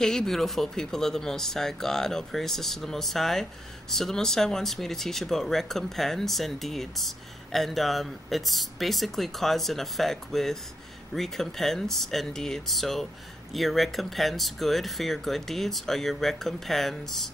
Hey, beautiful people of the Most High God, all praises to the Most High. So, the Most High wants me to teach about recompense and deeds. And um, it's basically cause and effect with recompense and deeds. So, your recompense good for your good deeds, or your recompense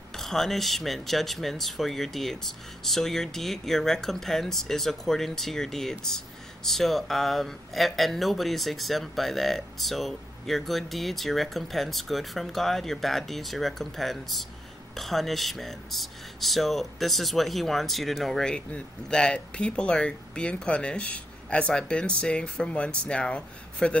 punishment, judgments for your deeds. So, your deed, your recompense is according to your deeds. So, um, and, and nobody's exempt by that. So, your good deeds, your recompense good from God, your bad deeds, your recompense punishments. So, this is what he wants you to know, right? That people are being punished, as I've been saying for months now, for the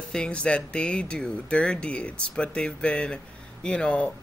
things that they do, their deeds, but they've been, you know,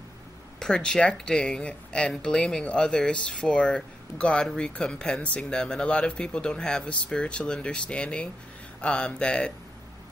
projecting and blaming others for God recompensing them. And a lot of people don't have a spiritual understanding um, that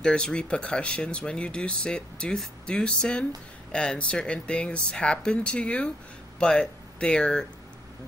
there's repercussions when you do sit do do sin and certain things happen to you but they're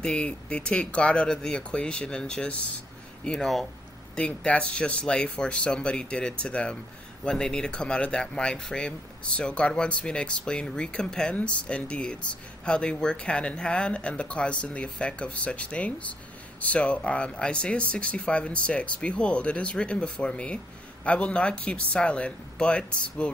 they they take god out of the equation and just you know think that's just life or somebody did it to them when they need to come out of that mind frame. So god wants me to explain recompense and deeds how they work hand in hand and the cause and the effect of such things. So um, isaiah 65 and 6 behold it is written before me I will not keep silent, but will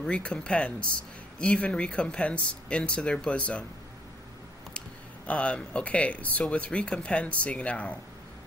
recompense, even recompense into their bosom. Um, okay, so with recompensing now.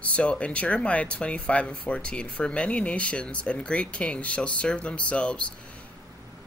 So in Jeremiah 25 and 14, for many nations and great kings shall serve themselves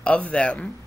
of them.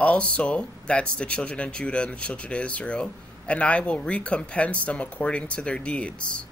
Also, that's the children of Judah and the children of Israel, and I will recompense them according to their deeds.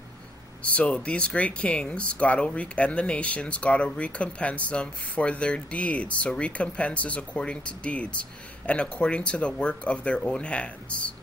So these great kings, God will re- and the nations, God will recompense them for their deeds. So recompense is according to deeds and according to the work of their own hands.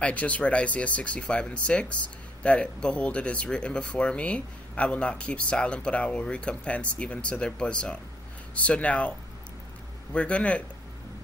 I just read Isaiah 65 and 6 that behold it is written before me, I will not keep silent, but I will recompense even to their bosom. So now we're gonna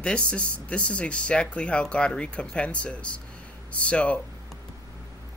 this is this is exactly how God recompenses. So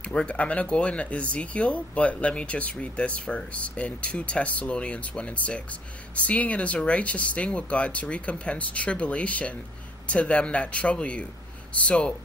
we're, I'm going to go in Ezekiel, but let me just read this first in 2 Thessalonians 1 and 6. Seeing it is a righteous thing with God to recompense tribulation to them that trouble you. So,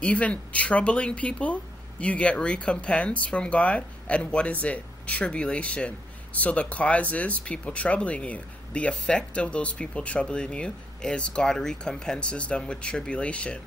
even troubling people, you get recompense from God. And what is it? Tribulation. So, the cause is people troubling you. The effect of those people troubling you is God recompenses them with tribulation.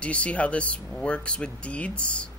Do you see how this works with deeds?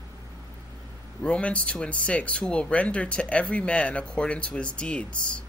Romans 2 and 6, who will render to every man according to his deeds.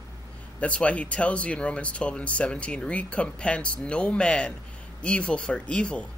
That's why he tells you in Romans 12 and 17 recompense no man evil for evil,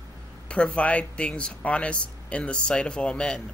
provide things honest in the sight of all men.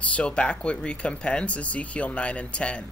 So, back with recompense, Ezekiel 9 and 10.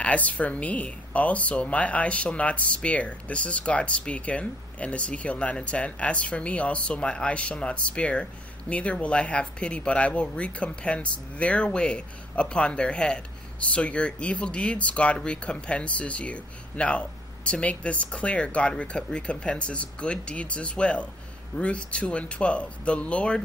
As for me, also, my eyes shall not spare. This is God speaking in Ezekiel 9 and 10. As for me, also, my eyes shall not spare, neither will I have pity, but I will recompense their way upon their head. So, your evil deeds, God recompenses you. Now, to make this clear, God rec- recompenses good deeds as well. Ruth 2 and 12. The Lord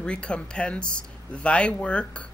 recompense thy work,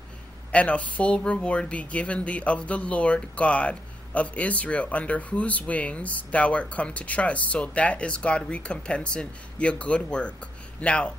and a full reward be given thee of the Lord God of Israel, under whose wings thou art come to trust. So that is God recompensing your good work. Now,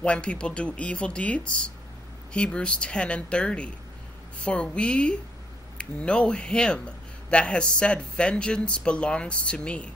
when people do evil deeds, Hebrews 10 and 30. For we know him that has said, Vengeance belongs to me.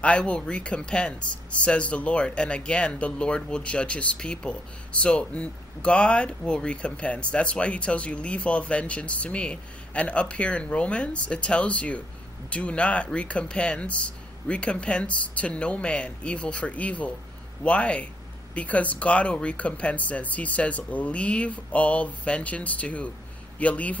I will recompense, says the Lord. And again, the Lord will judge his people. So God will recompense. That's why he tells you, Leave all vengeance to me. And up here in Romans, it tells you, Do not recompense, recompense to no man evil for evil. Why? Because God will recompense this. He says, Leave all vengeance to who? You leave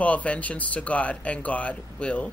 all vengeance to God, and God will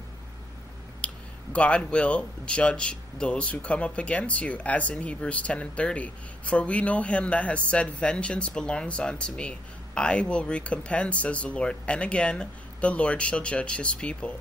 God will judge those who come up against you, as in Hebrews 10 and 30. For we know him that has said, Vengeance belongs unto me. I will recompense, says the Lord. And again, the Lord shall judge his people.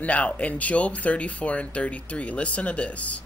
Now, in Job 34 and 33, listen to this.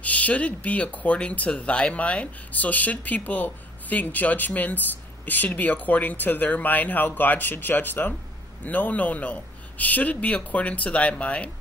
Should it be according to thy mind? So, should people think judgments should be according to their mind how God should judge them? No, no, no. should it be according to thy mind,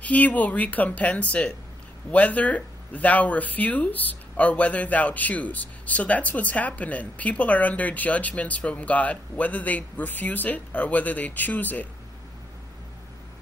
he will recompense it, whether thou refuse or whether thou choose. So that's what's happening. People are under judgments from God, whether they refuse it or whether they choose it.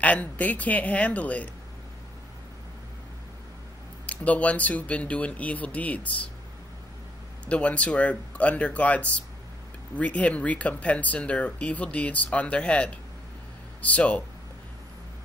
And they can't handle it. The ones who've been doing evil deeds, the ones who are under God's re- Him recompensing their evil deeds on their head. So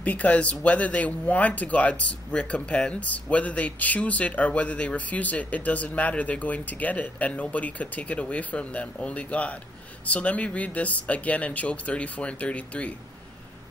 because whether they want God's recompense, whether they choose it or whether they refuse it, it doesn't matter. They're going to get it, and nobody could take it away from them, only God. So let me read this again in Job 34 and 33.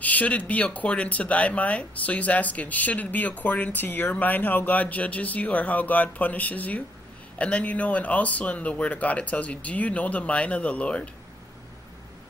Should it be according to thy mind? So he's asking, should it be according to your mind how God judges you or how God punishes you? And then you know, and also in the Word of God, it tells you, do you know the mind of the Lord?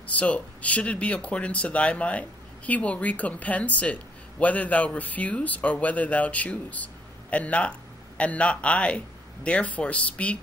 So, should it be according to thy mind? he will recompense it, whether thou refuse or whether thou choose, and not and not I. Therefore, speak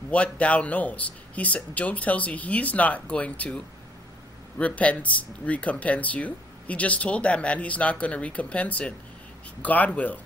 what thou knows. He said, Job tells you he's not going to repent, recompense you. He just told that man he's not going to recompense it. God will.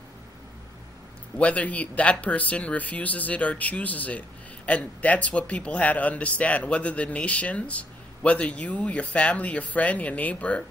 Whether he that person refuses it or chooses it. And that's what people had to understand. Whether the nations, whether you, your family, your friend, your neighbor,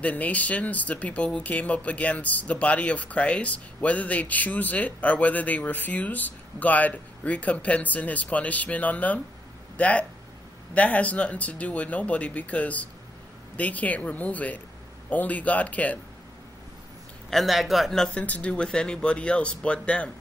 the nations, the people who came up against the body of Christ, whether they choose it or whether they refuse, God recompensing his punishment on them, that that has nothing to do with nobody because they can't remove it. Only God can. And that got nothing to do with anybody else but them.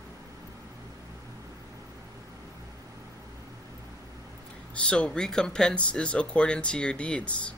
So recompense is according to your deeds.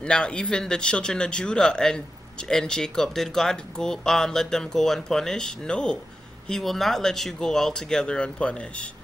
Now, even the children of Judah and and Jacob, did God go um let them go unpunished? No, He will not let you go altogether unpunished.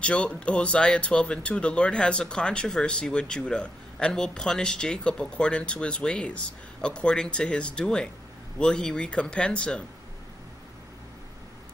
Jo- Hosea 12 and 2 The Lord has a controversy with Judah and will punish Jacob according to his ways, according to his doing. Will he recompense him?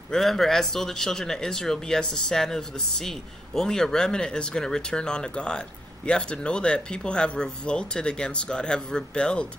Remember, as though the children of Israel be as the sand of the sea, only a remnant is going to return unto God. You have to know that people have revolted against God, have rebelled.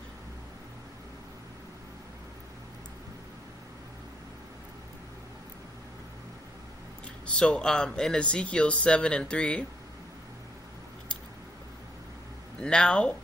So um, in Ezekiel 7 and 3, now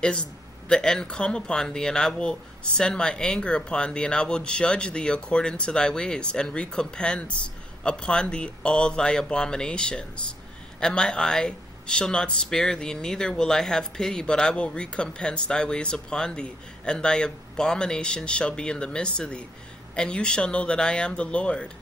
is the end come upon thee, and I will send my anger upon thee, and I will judge thee according to thy ways, and recompense upon thee all thy abominations. And my eye shall not spare thee, neither will I have pity, but I will recompense thy ways upon thee, and thy abominations shall be in the midst of thee. And you shall know that I am the Lord.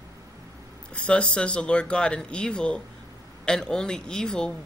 Thus says the Lord God, and evil, and only evil,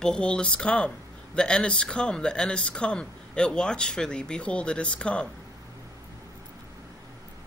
behold, is come. The end is come, the end is come. It watch for thee, behold, it is come.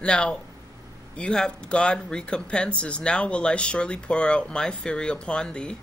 Now, you have God recompenses. Now will I surely pour out my fury upon thee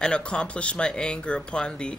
and accomplish my anger upon thee.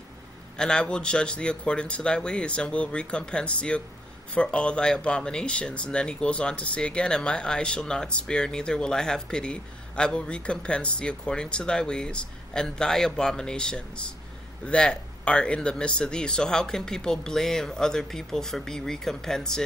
And I will judge thee according to thy ways, and will recompense thee for all thy abominations. And then he goes on to say again, And my eye shall not spare, neither will I have pity. I will recompense thee according to thy ways, and thy abominations that are in the midst of these. So how can people blame other people for be recompensed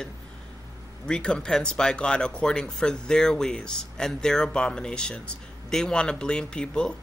recompensed by God according for their ways and their abominations? They want to blame people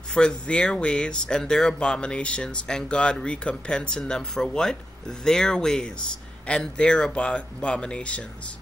for their ways and their abominations, and God recompensing them for what? Their ways and their abominations.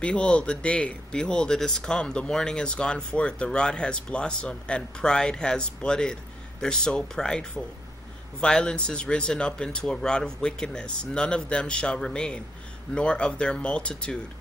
Behold, the day, behold, it is come, the morning is gone forth, the rod has blossomed, and pride has budded. They're so prideful. Violence is risen up into a rod of wickedness. None of them shall remain, nor of their multitude.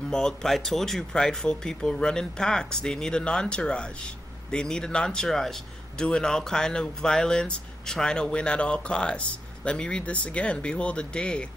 I told you, prideful people run in packs. They need an entourage. They need an entourage doing all kind of violence, trying to win at all costs. Let me read this again. Behold the day.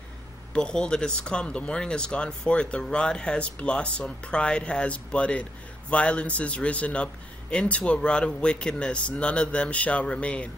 Behold it has come. The morning has gone forth. The rod has blossomed. Pride has budded. Violence is risen up into a rod of wickedness. None of them shall remain.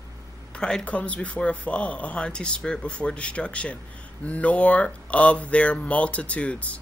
Pride comes before a fall, a haughty spirit before destruction, nor of their multitudes,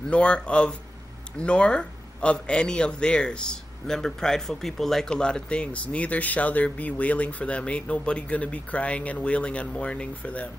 nor of nor of any of theirs Remember, prideful people like a lot of things. Neither shall there be wailing for them. Ain't nobody going to be crying and wailing and mourning for them.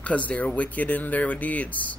Because they're wicked in their deeds.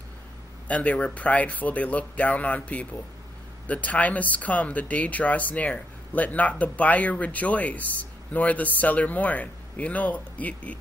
And they were prideful. They looked down on people. The time has come. The day draws near. Let not the buyer rejoice, nor the seller mourn. You know, you, you,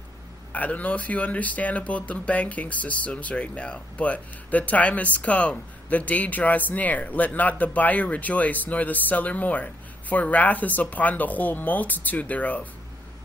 I don't know if you understand about the banking systems right now, but the time has come. The day draws near. Let not the buyer rejoice, nor the seller mourn, for wrath is upon the whole multitude thereof.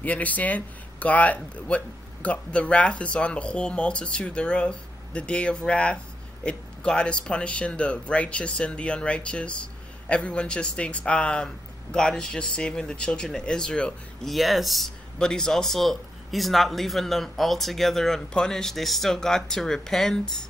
You understand? God, what God, the wrath is on the whole multitude thereof. The day of wrath, it God is punishing the righteous and the unrighteous. Everyone just thinks, um, God is just saving the children of Israel. Yes, but He's also He's not leaving them altogether unpunished. They still got to repent.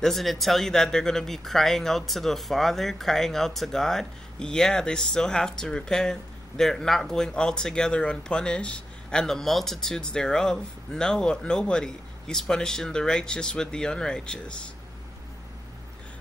Doesn't it tell you that they're going to be crying out to the Father, crying out to God? Yeah, they still have to repent. They're not going altogether unpunished. And the multitudes thereof, no, nobody. He's punishing the righteous with the unrighteous.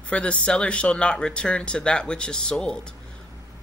For the seller shall not return to that which is sold,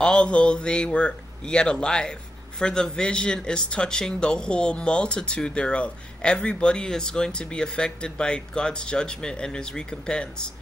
although they were yet alive for the vision is touching the whole multitude thereof. Everybody is going to be affected by God's judgment and his recompense.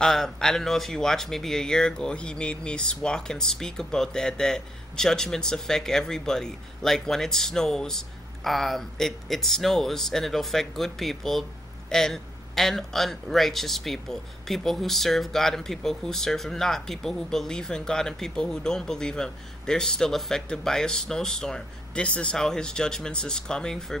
Um, I don't know if you watched maybe a year ago, he made me walk and speak about that, that judgments affect everybody. Like when it snows, um, it, it snows and it'll affect good people and and unrighteous people, people who serve God and people who serve Him not, people who believe in God and people who don't believe Him. They're still affected by a snowstorm. This is how His judgments is coming for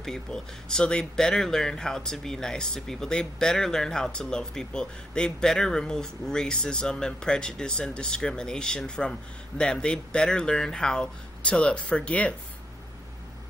people. So they better learn how to be nice to people. They better learn how to love people. They better remove racism and prejudice and discrimination from them. They better learn how to forgive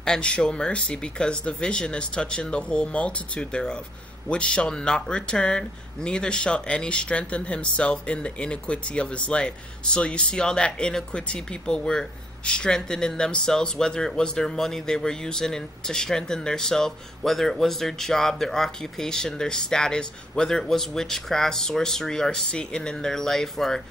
and show mercy because the vision is touching the whole multitude thereof which shall not return, neither shall any strengthen himself in the iniquity of his life. So you see all that iniquity people were strengthening themselves, whether it was their money they were using in, to strengthen themselves, whether it was their job, their occupation, their status, whether it was witchcraft, sorcery, or Satan in their life, or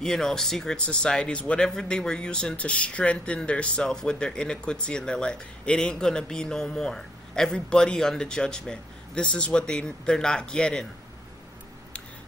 you know, secret societies, whatever they were using to strengthen themselves with their iniquity in their life, it ain't gonna be no more. Everybody on the judgment. This is what they they're not getting.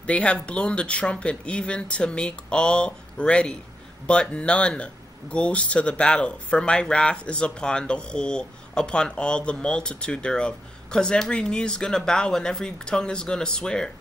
They have blown the trumpet even to make all ready, but none goes to the battle. For my wrath is upon the whole, upon all the multitude thereof. Cause every knee is gonna bow and every tongue is gonna swear,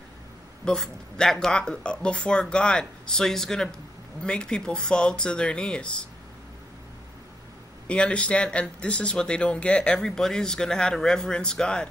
bef- that God before God. So He's gonna make people fall to their knees. You understand? And this is what they don't get. Everybody's gonna have to reverence God.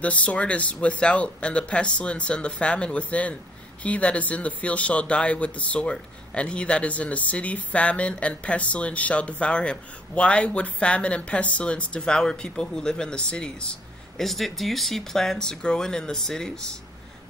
The sword is without, and the pestilence and the famine within. He that is in the field shall die with the sword, and he that is in the city, famine and pestilence shall devour him. Why would famine and pestilence devour people who live in the cities? Is there, do you see plants growing in the cities?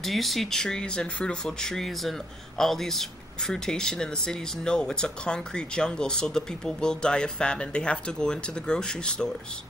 Do you see trees and fruitful trees and all these fruitation in the cities? No, it's a concrete jungle, so the people will die of famine. They have to go into the grocery stores.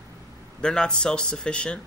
They're not self sufficient.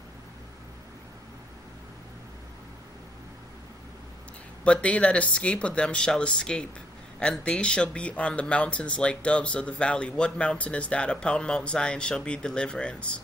But they that escape of them shall escape, and they shall be on the mountains like doves of the valley. What mountain is that? Upon Mount Zion shall be deliverance.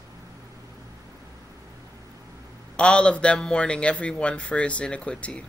All of them mourning, every one for his iniquity,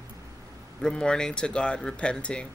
mourning to God, repenting.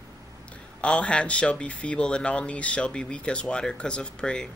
All hands shall be feeble, and all knees shall be weak as water, because of praying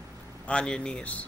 on your knees.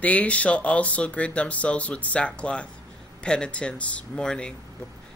They shall also gird themselves with sackcloth, penitence, mourning,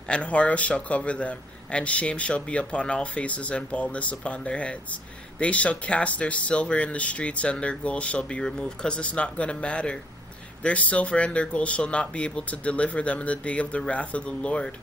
and horror shall cover them, and shame shall be upon all faces, and baldness upon their heads. They shall cast their silver in the streets, and their gold shall be removed, because it's not going to matter. Their silver and their gold shall not be able to deliver them in the day of the wrath of the Lord.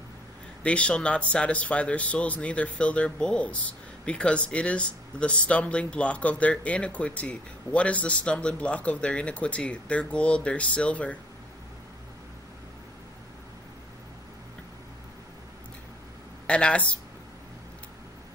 They shall not satisfy their souls, neither fill their bowls, because it is the stumbling block of their iniquity. What is the stumbling block of their iniquity? Their gold, their silver. And as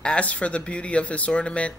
as for the beauty of his ornament,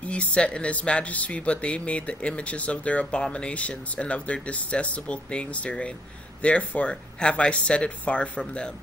he set in his majesty, but they made the images of their abominations and of their detestable things therein. Therefore have I set it far from them.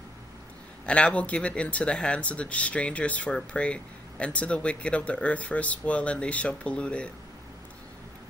And I will give it into the hands of the strangers for a prey, and to the wicked of the earth for a spoil, and they shall pollute it.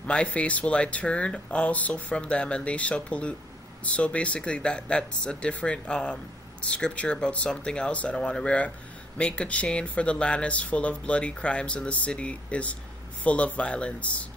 My face will I turn also from them, and they shall pollute. So basically, that that's a different um, scripture about something else. I don't want to read. Make a chain for the land is full of bloody crimes, and the city is full of violence.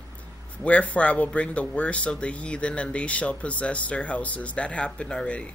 Wherefore I will bring the worst of the heathen, and they shall possess their houses. That happened already.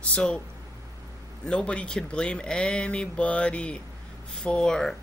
So nobody can blame anybody for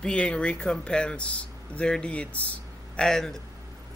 being recompensed their deeds. And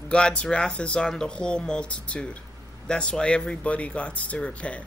God's wrath is on the whole multitude. That's why everybody got to repent.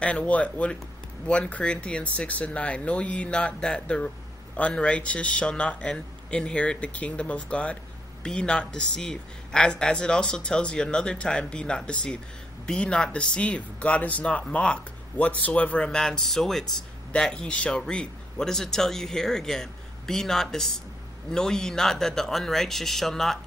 And what? What 1 Corinthians 6 and 9. Know ye not that the unrighteous shall not en- inherit the kingdom of God? Be not deceived. As, as it also tells you another time, be not deceived. Be not deceived. God is not mocked. Whatsoever a man soweth, that he shall reap. What does it tell you here again? Be not dis- know ye not that the unrighteous shall not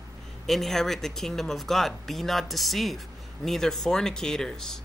inherit the kingdom of God? Be not deceived. Neither fornicators,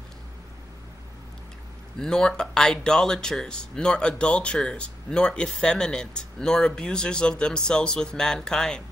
nor idolaters, nor adulterers, nor effeminate, nor abusers of themselves with mankind.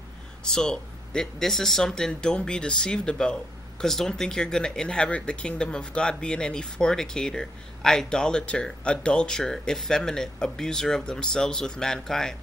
So th- this is something don't be deceived about. Because don't think you're going to inherit the kingdom of God being any fornicator, idolater, adulterer, effeminate, abuser of themselves with mankind.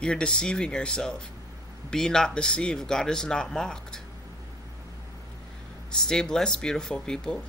You're deceiving yourself. Be not deceived. God is not mocked. Stay blessed, beautiful people.